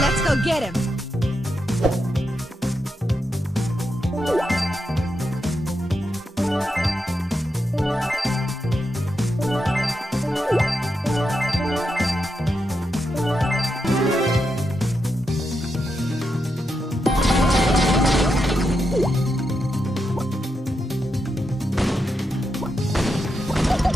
Let's go get him.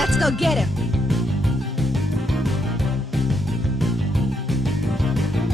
Let's go get him.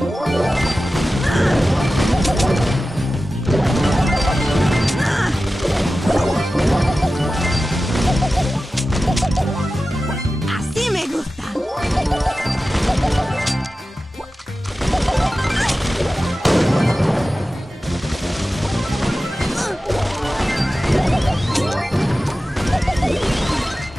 Así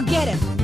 go get him.